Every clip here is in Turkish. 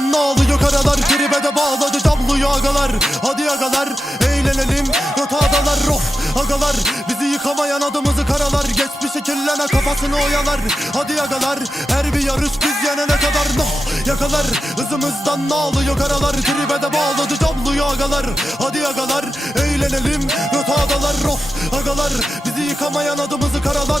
Hızımızdan ne alıyor karalar? Tribe de bağladı cabluyu agalar. Hadi agalar eğlenelim. Rotadalar of agalar. Bizi yıkamayan adımızı karalar. Geçmişi kirlene kafasını oyalar. Hadi agalar her bir yarış biz yenene kadar. No Yakalar. Hızımızdan ne alıyor karalar? Tribe de bağladı cabluyu agalar. Hadi agalar eğlenelim. Rotadalar of agalar. Bizi yıkamayan adımızı karalar.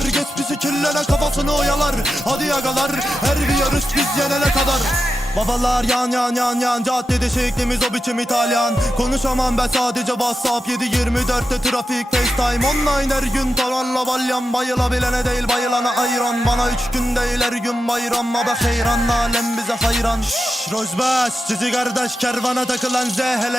Geçmişi kirlene kafasını oyalar. Hadi agalar her bir yarış biz yenene kadar Babalar yan yan yan yan. Caddede şeklimiz o biçim İtalyan. Konuşamam ben sadece WhatsApp 7-24'te trafik FaceTime. Online her gün tararla balyan Bayılabilene değil bayılana ayran. Bana üç gün değil her gün bayram. Ama heyran alem bize hayran. Şşş Rojbaş Cici kardeş kervana takılan Z hele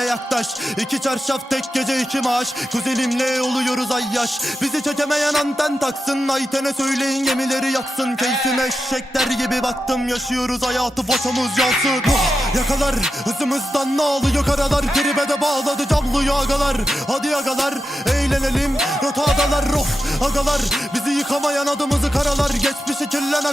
yaklaş. İki çarşaf tek gece iki maaş. Kuzenimle oluyoruz ay yaş? Bizi çekemeyen anten taksın. Ayten'e söyleyin gemileri yaksın. Keyfime eşekler gibi baktım. Yaşıyoruz hayatı foşamız yansın Oh, Yakalar hızımızdan ne alıyor karalar Tribe de bağladı cabluyu agalar Hadi agalar eğlenelim. Rotadalar of agalar. Bizi yıkamayan adımızı karalar. Geçmişi kirlene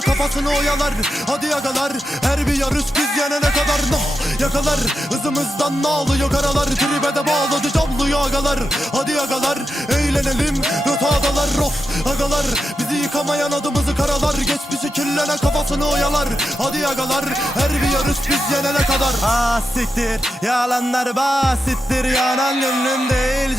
kafasını oyalar. Hadi agalar her bir yarış biz yenene kadar. No Yakalar hızımızdan ne alıyor karalar Tribe de bağladı cabluyu agalar Hadi agalar eğlenelim. Rotadalar of agalar. Bizi yıkamayan adımızı karalar. Geçmişi kirlene kafasını oyalar Hadi agalar her bir yarış biz yenene kadar. Ah siktir yalanlar basittir. Yanan gönlüm değil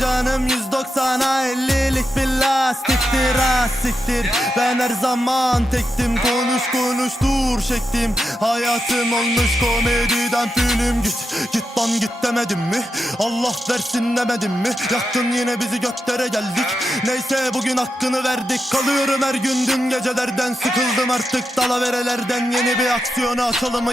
canım 190'a 50'lik bir lastiktir Ah siktir. Ben her zaman tektim Konuş konuş dur şektim Hayatım olmuş komediden film. Git git lan git demedim mi? Allah versin demedim mi? Yaktın yine bizi göklere geldik. Neyse bugün hakkını verdik. Kalıyorum her gün dün gecelerden. Sıkıldım artık dalaverelerden Yeni bir aksiyona açalım mı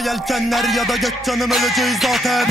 yelkenler? Ya da geç canım öleceğiz zaten.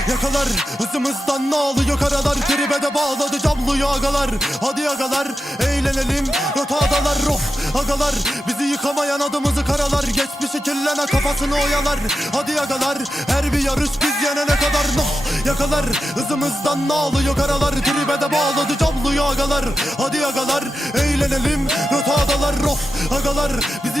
Yakalar hızımızdan ne alıyor karalar Tribe de bağladı cabluyu agalar Hadi agalar eğlenelim. Rotadalar of agalar. Bizi yıkamayan adımızı karalar. Geçmişi kirlene kafasını oyalar. Hadi agalar her bir yarış biz yenene kadar. No Yakalar hızımızdan ne alıyor karalar? Tribe de bağladı cabluyu agalar Hadi agalar eğlenelim. Rotadalar of agalar. Bizi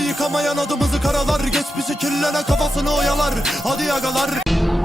yıkamayan adımızı karalar. Geçmişi kirlene kafasını oyalar. Hadi agalar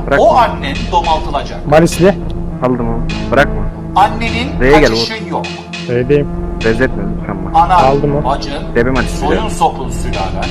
Bırak. O annen domaltılacak. Marisli. Aldım onu. Bırakma. Annenin Buraya gel kaçışı yok. Öyleyim. Rezzetme lütfen bak. Ana, Aldım o. bacın, Debem hadi soyun süre. sopun sülalen.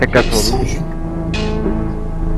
Tekrar Hepsi, sorun.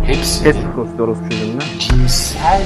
hepsi Kes orospu çocuğunu. cinsel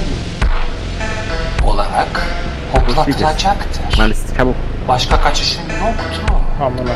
olarak hoplatılacaktır. Maalesef çabuk. Başka kaçışın yoktu. Aman olmaz.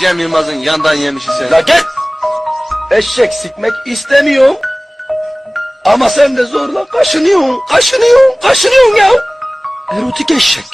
Cem Yılmaz'ın yandan yemişi sen. La git! Eşek sikmek istemiyorum. Ama sen de zorla kaşınıyorsun, kaşınıyorsun, kaşınıyorsun ya. Erotik eşek.